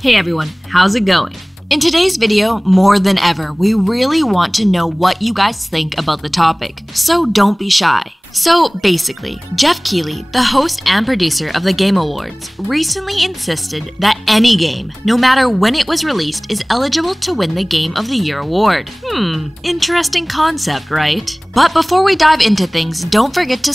Hey everyone, how's it going? In today's video, more than ever, we really want to know what you guys think about the topic, so don't be shy. So basically, Geoff Keighley, the host and producer of the Game Awards, recently insisted that any game, no matter when it was released, is eligible to win the Game of the Year award. Hmm, interesting concept, right? But before we dive into things, don't forget to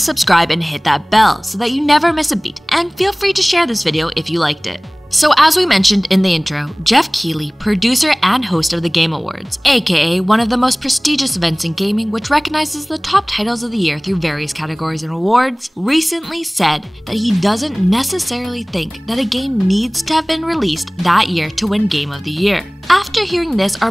subscribe and hit that bell so that you never miss a beat, and feel free to share this video if you liked it. So, as we mentioned in the intro, Geoff Keighley, producer and host of the Game Awards, aka one of the most prestigious events in gaming which recognizes the top titles of the year through various categories and awards, recently said that he doesn't necessarily think that a game needs to have been released that year to win Game of the Year. After hearing this, our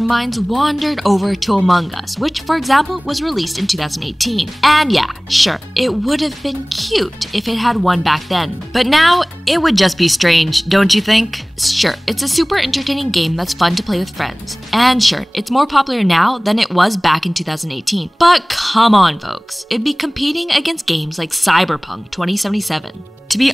minds wandered over to Among Us, which, for example, was released in 2018. And yeah, sure, it would have been cute if it had won back then. But now, it would just be strange, don't you think? Sure, it's a super entertaining game that's fun to play with friends. And sure, it's more popular now than it was back in 2018. But come on, folks, it'd be competing against games like Cyberpunk 2077. To be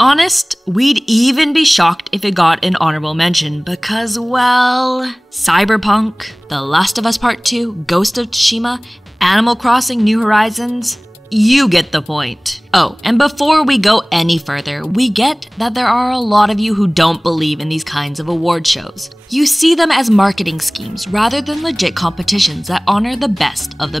honest, we'd even be shocked if it got an honorable mention because, well, Cyberpunk, The Last of Us Part 2, Ghost of Tsushima, Animal Crossing New Horizons, you get the point. Oh, and before we go any further, we get that there are a lot of you who don't believe in these kinds of award shows. You see them as marketing schemes rather than legit competitions that honor the best of the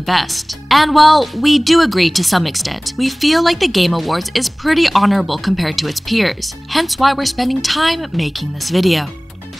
best. And while we do agree to some extent, we feel like the Game Awards is pretty honorable compared to its peers, hence why we're spending time making this video.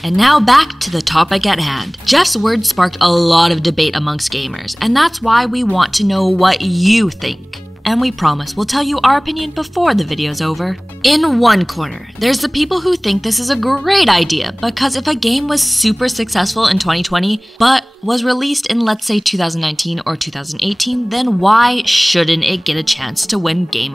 And now back to the topic at hand. Geoff's words sparked a lot of debate amongst gamers, and that's why we want to know what you think. And we promise we'll tell you our opinion before the video's over. In one corner, there's the people who think this is a great idea because if a game was super successful in 2020 but was released in let's say 2019 or 2018, then why shouldn't it get a chance to win Game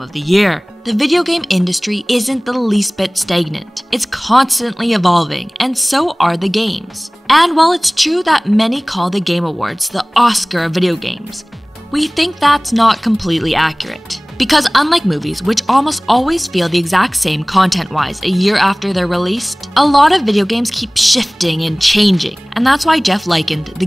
of the Year? The video game industry isn't the least bit stagnant. It's constantly evolving, and so are the games. And while it's true that many call the Game Awards the Oscar of video games, we think that's not completely accurate. Because unlike movies, which almost always feel the exact same content wise a year after they're released, a lot of video games keep shifting and changing. And that's why Geoff likened the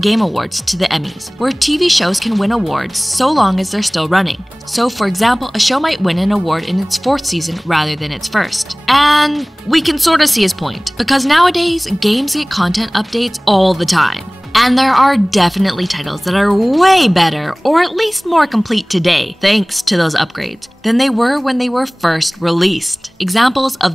Game Awards to the Emmys, where TV shows can win awards so long as they're still running. So, for example, a show might win an award in its fourth season rather than its first. And we can sort of see his point, because nowadays, games get content updates all the time. And there are definitely titles that are way better, or at least more complete today, thanks to those upgrades, than they were when they were first released. Examples of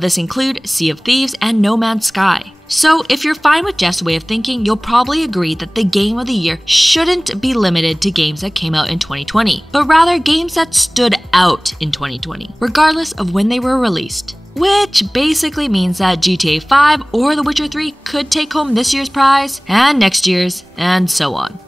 this include Sea of Thieves and No Man's Sky. So, if you're fine with Geoff's way of thinking, you'll probably agree that the game of the year shouldn't be limited to games that came out in 2020, but rather games that stood out in 2020, regardless of when they were released which basically means that GTA 5 or The Witcher 3 could take home this year's prize, and next year's, and so on.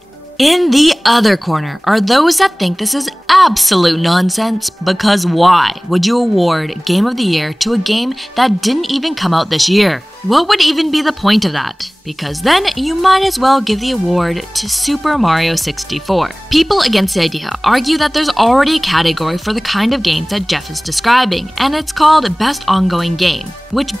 In the other corner are those that think this is absolute nonsense because why would you award Game of the Year to a game that didn't even come out this year? What would even be the point of that? Because then you might as well give the award to Super Mario 64. People against the idea argue that there's already a category for the kind of games that Geoff is describing, and it's called Best Ongoing Game, which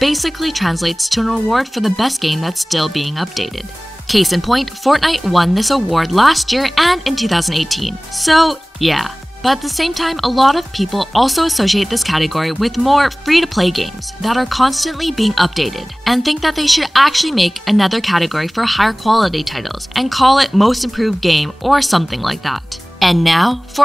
basically translates to an award for the best game that's still being updated. Case in point, Fortnite won this award last year and in 2018. So, yeah. But at the same time, a lot of people also associate this category with more free to play games that are constantly being updated and think that they should actually make another category for higher quality titles and call it Most Improved Game or something like that. And now for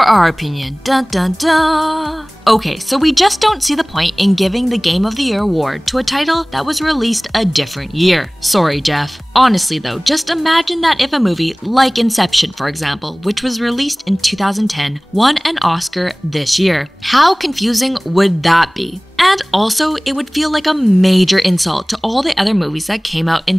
our opinion. Dun dun dun! Okay, so we just don't see the point in giving the Game of the Year award to a title that was released a different year. Sorry, Geoff. Honestly, though, just imagine that if a movie like Inception, for example, which was released in 2010, won an Oscar this year. How confusing would that be? And also, it would feel like a major insult to all the other movies that came out in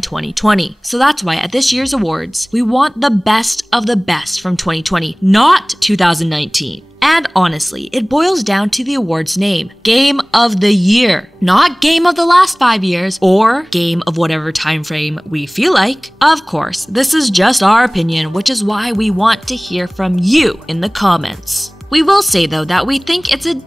2020. So that's why at this year's awards, we want the best of the best from 2020, not 2019. And honestly, it boils down to the award's name Game of the Year. Not Game of the last five years or Game of whatever time frame we feel like. Of course, this is just our opinion, which is why we want to hear from you in the comments. We will say though that we think it's a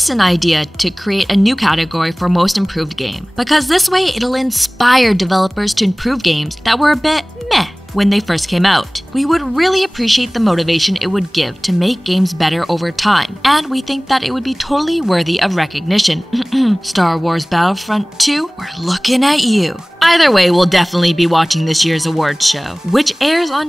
decent idea to create a new category for most improved game, because this way it'll inspire developers to improve games that were a bit meh when they first came out. We would really appreciate the motivation it would give to make games better over time, and we think that it would be totally worthy of recognition. Star Wars Battlefront 2, we're looking at you. Either way, we'll definitely be watching this year's awards show, which airs on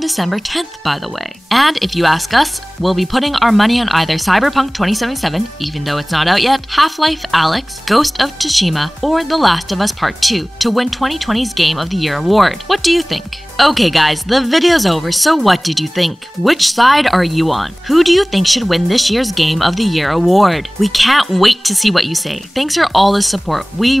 December 10th, by the way. And if you ask us, we'll be putting our money on either Cyberpunk 2077, even though it's not out yet, Half Life Alyx, Ghost of Tsushima, or The Last of Us Part 2 to win 2020's Game of the Year award. What do you think? Okay, guys, the video's over, so what did you think? Which side are you on? Who do you think should win this year's Game of the Year award? We can't wait to see what you say. Thanks for all the support, we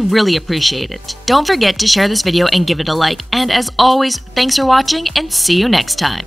really appreciate it. Don't forget to share this video and give it a like, and as always, thanks for watching and see you next time.